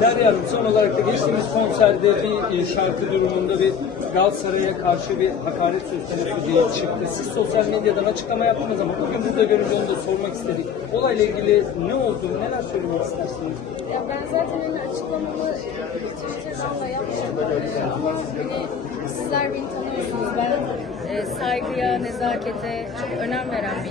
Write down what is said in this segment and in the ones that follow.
Derya Hanım son olarak da geçtiğimiz konserde bir e, şarkı durumunda bir Galatasaray'a karşı bir hakaret söz konusu diye çıktı. Siz sosyal medyadan açıklama yaptınız ama bugün burada görünce onu da sormak istedik. Olayla ilgili ne oldu, neler söylemek istersiniz? Ya ben zaten hani açıklamamı e, Twitter'dan da yapmışım. E, Ama hani sizler beni tanıyorsunuz. Ben saygıya, nezakete çok önem veren bir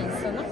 insanım.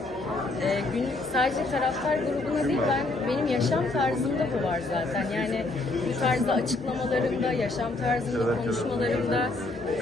Gün, sadece taraftar grubuna değil, ben benim yaşam tarzımda bu var zaten. Yani bu tarzda açıklamalarımda, yaşam tarzımda, konuşmalarımda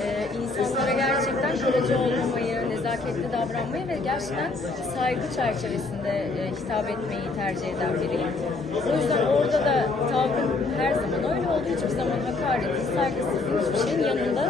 e, insanlara gerçekten kırıcı olmamayı, nezaketli davranmayı ve gerçekten saygı çerçevesinde e, hitap etmeyi tercih eden biriyim. O yüzden orada da tavrım her zaman öyle oldu. Hiçbir zaman hakaretin, saygısızlığın hiçbir şeyin yanında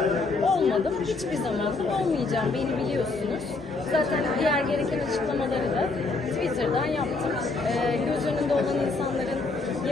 olmadım. Hiçbir zaman da olmayacağım. Beni biliyorsunuz. Zaten diğer gereken açıklamaları da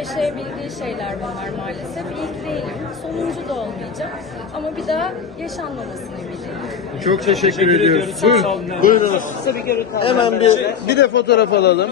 yaşayabildiği şeyler bunlar maalesef. İlk değilim. Sonuncu da olmayacağım. Ama bir daha yaşanmamasını ümitliyim. Çok teşekkür, Teşekkür ediyoruz. ediyoruz. Buyurun, buyurunuz. Kısa bir görüntü alalım. Hemen bir, bir de fotoğraf alalım.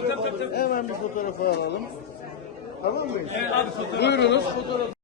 Hemen bir fotoğraf alalım. Tamam mıyız? Evet, abi fotoğraf. Buyurunuz fotoğraf.